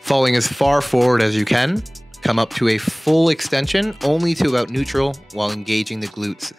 Falling as far forward as you can, come up to a full extension only to about neutral while engaging the glutes.